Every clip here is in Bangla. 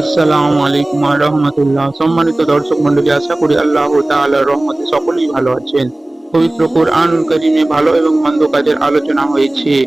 আসসালামু আলাইকুম রাহমাতুল্লাহ। সম্মানিত দর্শক মণ্ডলী, আশা করি আল্লাহ তাআলার রহমতে সকলেই ভালো আছেন। পবিত্র কোরআন কারীমে ভালো এবং মন্দ কাজের আলোচনা হয়েছে,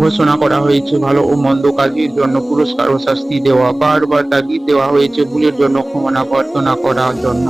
ঘোষণা করা হয়েছে, ভালো ও মন্দ কাজের জন্য পুরস্কার ও শাস্তি দেওয়া, বারবার তাগিদ দেওয়া হয়েছে, ভুলের জন্য ক্ষমা প্রার্থনা করার জন্য।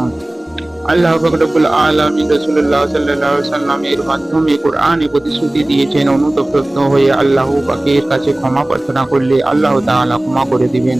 আল্লাহ ফকরবুল আলমী রসুল্লাহ সাল্লাহ সাল্লামের মাধ্যমে কোরআনে প্রতিশ্রুতি দিয়েছেন অনুতপ্ত হয়ে আল্লাহ পাকের কাছে ক্ষমা প্রার্থনা করলে আল্লাহ তাআলা ক্ষমা করে দিবেন।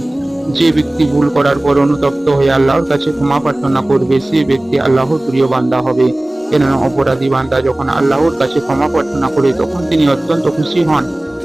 যে ব্যক্তি ভুল করার পর অনুতপ্ত হয়ে আল্লাহর কাছে ক্ষমা প্রার্থনা করবে, সে ব্যক্তি আল্লাহর প্রিয় বান্দা হবে। কেননা অপরাধী বান্দা যখন আল্লাহর কাছে ক্ষমা প্রার্থনা করে, তখন তিনি অত্যন্ত খুশি হন।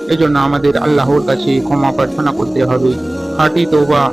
এজন্য আমাদের আল্লাহর কাছে ক্ষমা প্রার্থনা করতে হবে। খাঁটি তওবা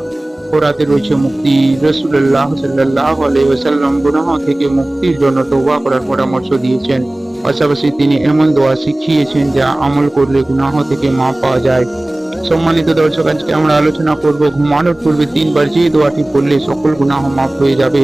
করাতে রয়েছে মুক্তি। রসুল্লাহ সাল্লাহ আলাইসাল্লাম গুনাহ থেকে মুক্তির জন্য তওবা করার পরামর্শ দিয়েছেন। পাশাপাশি তিনি এমন দোয়া শিখিয়েছেন যা আমল করলে গুনাহ থেকে মা পাওয়া যায়। সম্মানিত দর্শক, আজকে আমরা আলোচনা করব ঘুমানোর পূর্বে তিনবার যে দোয়াটি পড়লে সকল গুনাহ মাফ হয়ে যাবে,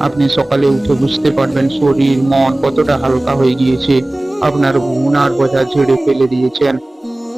আপনি সকালে উঠে বুঝতে পারবেন শরীর, মন কতটা হালকা হয়ে গিয়েছে। আপনার গুনার বোঝা ঝেড়ে ফেলে দিয়েছেন।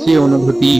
সে অনুভূতি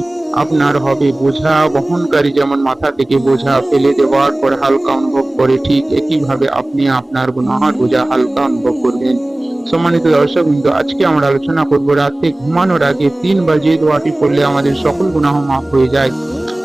আপনার হবে বোঝা, বহনকারী যেমন মাথা থেকে বোঝা, ফেলে দেওয়ার পর হালকা অনুভব করে, ঠিক একইভাবে আপনি আপনার গুনাহার বোঝা হালকা অনুভব করবেন। সম্মানিত দর্শক বিন্দু, আজকে আমরা আলোচনা করব রাতে ঘুমানোর আগে তিনবার যে দোয়াটি পড়লে আমাদের সকল গুনাহ মাফ হয়ে যায়।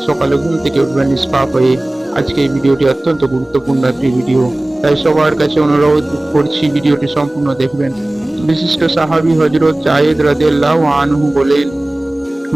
সকালে ঘুম থেকে উঠবেন নিষ্পাপ হয়ে। আজকে এই ভিডিওটি অত্যন্ত গুরুত্বপূর্ণ একটি ভিডিও। তাই সবার কাছে অনুরোধ করছি ভিডিওটি সম্পূর্ণ দেখবেন। বিশিষ্ট সাহাবী হজরত জায়েদ রাদিয়াল্লাহু আনহু বলেন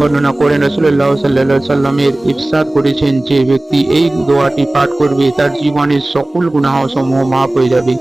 বর্ণনা করেন রসুল্লাহ সাল্লাহ সাল্লামের ইফসাদ করেছেন যে ব্যক্তি এই দোয়াটি পাঠ করবে, তার জীবনের সকল গুনাহ সমূহ মাফ হয়ে যাবে।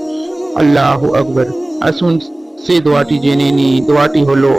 আল্লাহ আকবর। আসুন সে দোয়াটি জেনে নি দোয়াটি হলো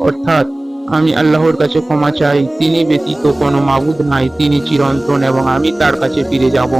অর্থাৎ, আমি আল্লাহর কাছে ক্ষমা চাই, তিনি ব্যতীত কোনো মাবুদ নাই, তিনি চিরন্তন এবং আমি তার কাছে ফিরে যাব।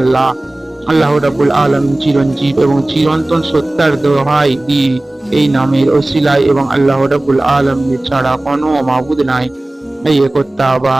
আল্লাহ রাব্বুল আলম চিরঞ্জীব এবং চিরন্তন সত্যার দোহাই দিয়ে এই নামের ওসিলায় এবং আল্লাহ রাব্বুল আলম ছাড়া কোনো মাবুদ নাই। এই একত্তা বা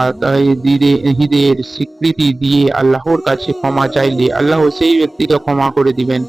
ঈদের স্বীকৃতি দিয়ে আল্লাহর কাছে ক্ষমা চাইলে আল্লাহ সেই ব্যক্তিকে ক্ষমা করে দিবেন।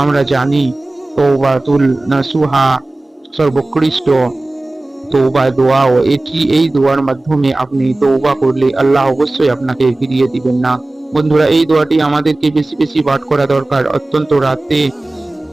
আমরা জানি তৌবাতুল নাসুহা সর্বোৎকৃষ্ট তৌবা দোয়া এটি, এই দোয়ার মাধ্যমে আপনি তৌবা করলে আল্লাহ অবশ্যই আপনাকে ফিরিয়ে দিবেন না। বন্ধুরা, এই দোয়াটি আমাদেরকে বেশি বেশি পাঠ করা দরকার। অত্যন্ত রাতে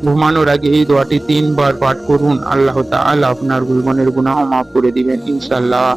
ঘুমানোর আগে এই দোয়াটি তিনবার পাঠ করুন। আল্লাহ তাআলা আপনার জীবনের গুনাহ মাফ করে দিবেন, ইনশাআল্লাহ।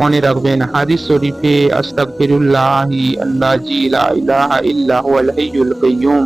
মনে রাখবেন, হাদিস শরীফে আস্তাগফিরুল্লাহি আল্লাজি লা ইলাহা ইল্লা কাইয়ুম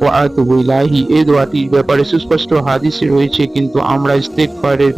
ওয়া আতুবু ইলাইহি। এই দোয়াটির ব্যাপারে সুস্পষ্ট হাদিস রয়েছে, কিন্তু আমরা ইস্তেগফারের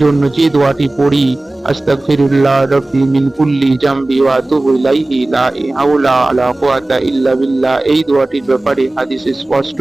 জন্য যে দোয়াটি পড়ি আস্তাগফিরুল্লাহ রাব্বি মিন কুল্লি জামবি ওয়া আতুবু ইলাইহি, লা হাওলা আলা কুওয়াতা ইল্লা বিল্লাহ। এই দোয়াটির ব্যাপারে হাদিসে স্পষ্ট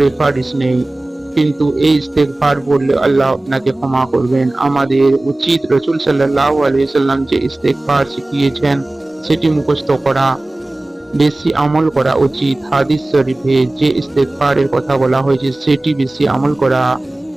রেফারেন্স নেই। কিন্তু এই ইস্তেগফার বললে আল্লাহ আপনাকে ক্ষমা করবেন। আমাদের উচিত রসুল সাল্লাল্লাহু আলাইহি সাল্লাম যে ইস্তেগফার শিখিয়েছেন, সেটি মুখস্থ করা, বেশি আমল করা উচিত। হাদিস শরীফে যে ইস্তেগফারের কথা বলা হয়েছে, সেটি বেশি আমল করা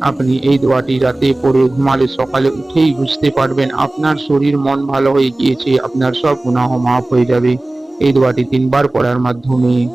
আপনি এই দোয়াটি রাতে পড়ে ঘুমালে সকালে উঠেই বুঝতে পারবেন আপনার শরীর মন ভালো হয়ে গিয়েছে, আপনার সব গুনাহ মাফ হয়ে যাবে। এই দোয়াটি তিনবার পড়ার মাধ্যমে।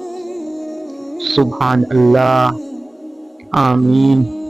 সুবহান আল্লাহ আমিন।